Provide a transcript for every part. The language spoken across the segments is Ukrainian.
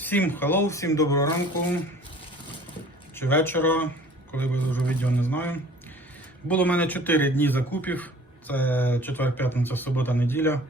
Всім hello, всім доброго ранку чи вечора, коли виложу відео, не знаю. Було в мене 4 дні закупів. Це четвер, п'ятниця, субота, неділя.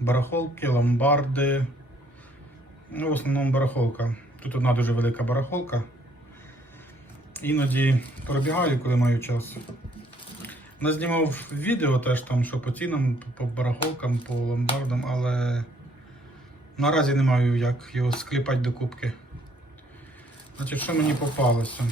Барахолки, ломбарди. Ну, в основному барахолка. Тут одна дуже велика барахолка. Іноді пробігаю, коли маю час. Назнімав відео теж там, що по цінам, по барахолкам, по ломбардам, але наразі не маю як його скліпати до кубки. Значить, що мені попалося?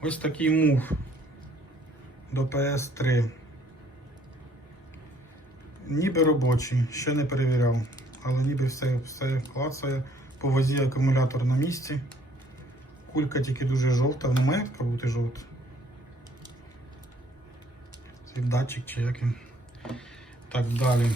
Ось такий мув до PS3. Ніби робочий, ще не перевіряв, але ніби все, все клацає. По вазі акумулятор на місці. Кулька тільки дуже жовта, вона має така бути жовта. Цей датчик чи як він. Так, далі.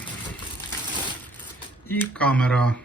І камера.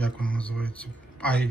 Як вона називається? Ай,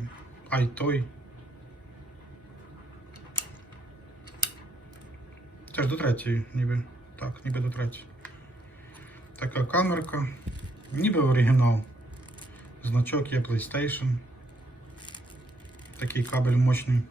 iToy. Це ж до третьої, ніби. Так, ніби до третьої. Така камерка. Ніби оригінал. Значок є PlayStation. Такий кабель мощний.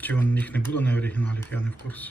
Чи він їх не було на оригіналів, я не в курсі.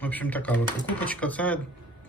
В общем, така от покупочка. Це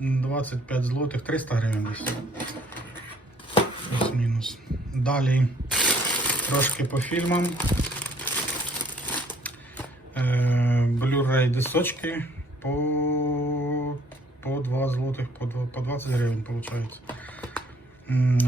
25 злотих, 300 гривень десь. Плюс-мінус. Далі трошки по фільмам. Е, Blu-ray дисочки по, по 2 злотих, по, 2, по 20 гривень виходить.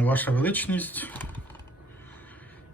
Ваша величність.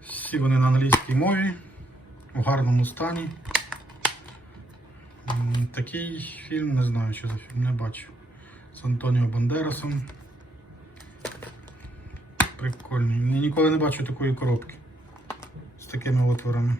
Всі вони на англійській мові, у гарному стані. Такий фільм, не знаю, що за фільм, не бачу. З Антоніо Бандерасом. Прикольний. Ні- Ніколи не бачу такої коробки з такими отворами.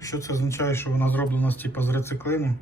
Що це означає, що вона зроблена з, типу, з рециклину,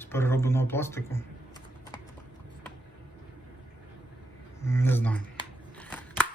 з переробленого пластику? Не знаю.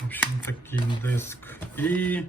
В общем, такий диск. І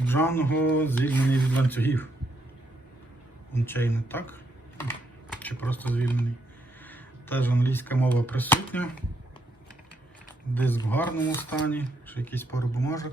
Django звільнений від ланцюгів. Unchained, так? Чи просто звільнений. Теж англійська мова присутня. Диск в гарному стані. Ще якісь пару бумажок.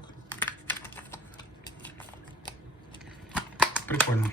Прикольно.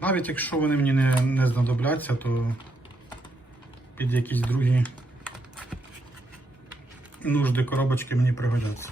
Навіть якщо вони мені не, не знадобляться, то під якісь другі нужди коробочки мені пригодяться.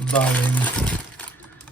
Далі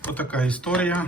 отака історія.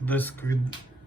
Диск від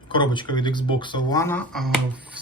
коробочка від Xbox One, а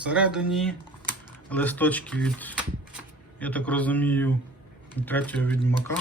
всередині листочки від, я так розумію, третього відьмака.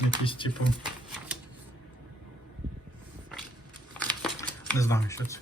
Якісь типу. Не знаю, що це.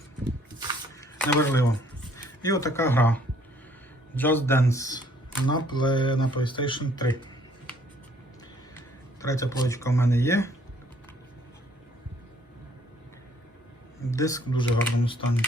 Неважливо. І отака гра. Just Dance на, пле- на PlayStation 3. Третя поличка у мене є. Диск в дуже гарному стані.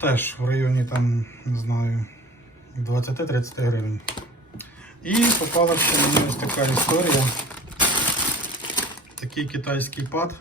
Теж в районі там, не знаю, 20-30 гривень. І попалася мені ось така історія. Такий китайський пад.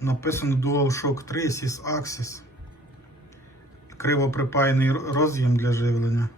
Написано DualShock 3 Sys Axis. Криво припаяний роз'єм для живлення.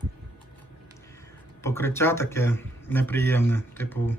Покриття таке неприємне, типу,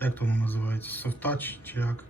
як то воно називається? Touch чи як?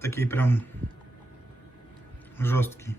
Такий прям жорсткий.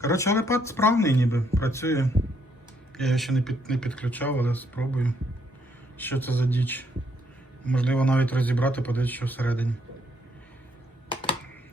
Коротше, але пад справний ніби, працює. Я його ще не, під, не підключав, але спробую. Що це за діч? Можливо, навіть розібрати, подивитися, що всередині.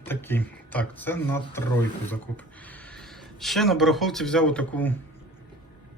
Такі. Так, це на тройку закуп. Ще на барахолці взяв таку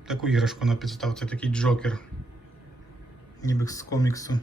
таку іграшку на підставці, такий джокер. Ніби з коміксу.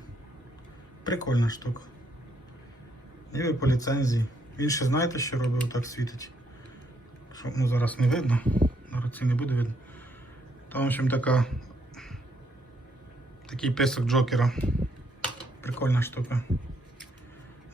Прикольна штука. Ніби по ліцензії. Він ще знаєте, що робить, отак світить. Що, ну зараз не видно, на руці не буде видно. Там, в общем, така такий писок джокера. Прикольна штука.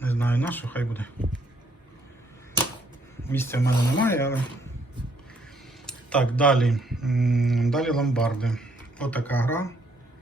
Не знаю на що, хай буде. Місця в мене немає, але. Так, далі. Далі ломбарди. Отака гра.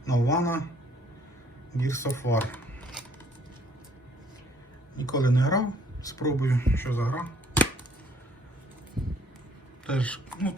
Нована. Gears of War. Ніколи не грав. Спробую, що за гра. Теж, ну,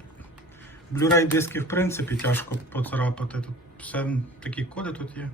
Blu-ray диски, в принципі, тяжко поцарапати. Тут все такі коди тут є.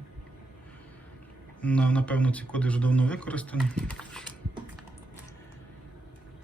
На, напевно, ці коди вже давно використані.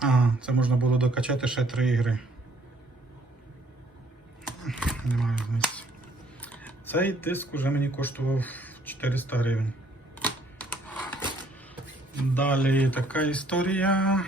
А, це можна було докачати ще три ігри. Немає різниці. Цей диск уже мені коштував 400 гривень. Далі така історія.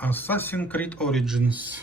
Assassin's Creed Origins.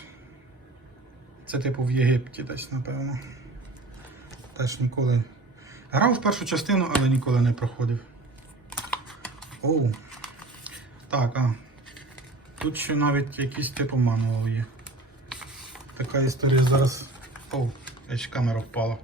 Це типу в Єгипті десь, напевно. Теж ніколи. Грав в першу частину, але ніколи не проходив. Оу. Так, а. Тут ще навіть якийсь типу мануал є. Така історія зараз. Оу, я ще камера впала.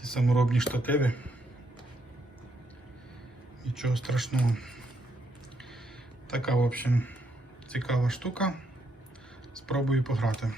Ті саморобні штативи. Нічого страшного. Така, в общем, цікава штука. Спробую пограти.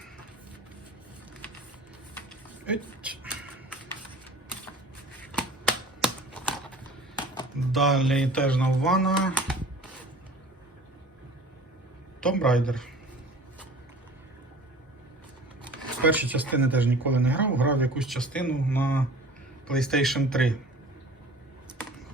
Далі теж Наввана. Tomb Raider. Перші частини теж ніколи не грав, грав якусь частину на PlayStation 3.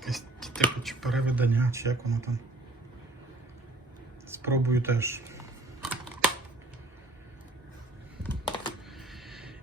Якесь типу чи переведення, чи як воно там. Спробую теж.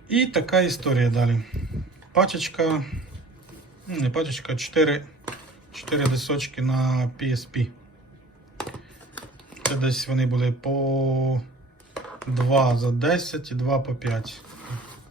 І така історія далі. Пачечка. ну, Не пачечка, 4, 4 дисочки на PSP. Це десь вони були по 2 за 10 і 2 по 5.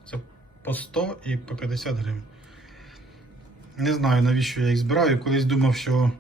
Це по 100 і по 50 гривень. Не знаю, навіщо я їх збираю. Колись думав, що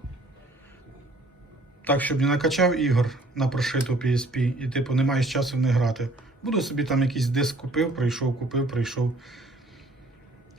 так, щоб не накачав ігор на прошиту PSP і типу не маєш часу в не грати. Буду собі там якийсь диск купив, прийшов, купив, прийшов.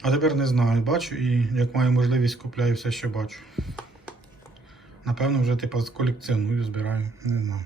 А тепер не знаю, бачу і як маю можливість купляю все, що бачу. Напевно, вже типу колекціоную, збираю, не знаю.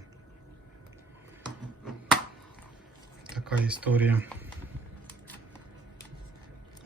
Така історія.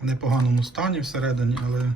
В непоганому стані всередині, але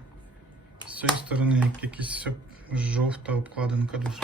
з цієї сторони як якась жовта обкладинка дуже.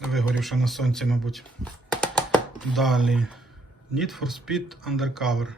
Вигорівша на сонці, мабуть. Далі. Need for Speed Undercover.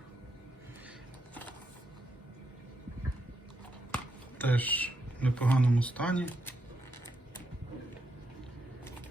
Теж в непоганому стані.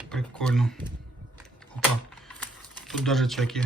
Прикольно. Опа. Тут навіть чек є.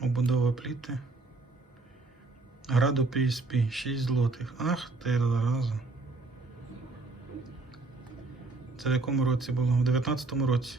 Обудова пліти. Гра до PSP. 6 злотих. Ах ти зараза. Це в якому році було? У 19-му році.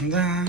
Да.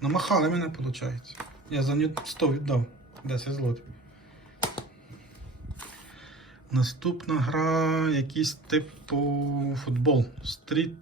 Намахали мене, виходить. Я за нього 100 віддав. 10 злотих. Наступна гра якийсь типу футбол. Стріт.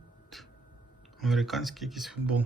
Американський якийсь футбол.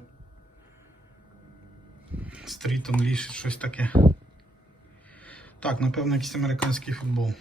Стріт Unleashed, щось таке. Так, напевно, якийсь американський футбол.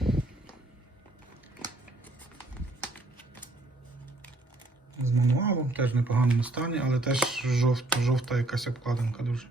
З мануалом, теж в непоганому стані, але теж жовт, жовта якась обкладинка дуже.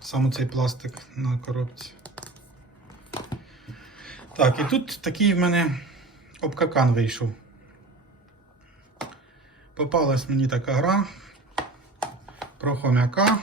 Саме цей пластик на коробці. Так, і тут такий в мене обкакан вийшов. Попалась мені така гра про хомяка.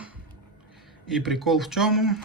І прикол в чому?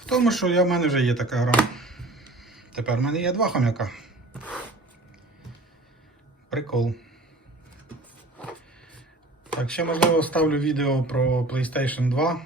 В тому, що в мене вже є така гра. Тепер в мене є два хомяка. Прикол. Так, ще можливо ставлю відео про PlayStation 2.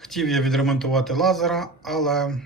Хотів я відремонтувати лазера, але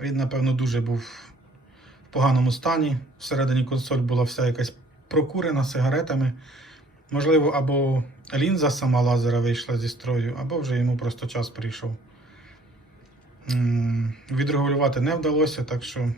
він, напевно, дуже був в поганому стані. Всередині консоль була вся якась прокурена сигаретами. Можливо, або лінза сама лазера вийшла зі строю, або вже йому просто час прийшов. Відрегулювати не вдалося, так що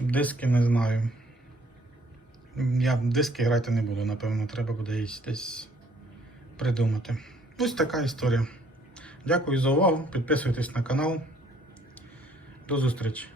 диски не знаю. Я диски грати не буду, напевно, треба буде їх десь придумати. Ось така історія. Дякую за увагу. Підписуйтесь на канал. До зустрічі!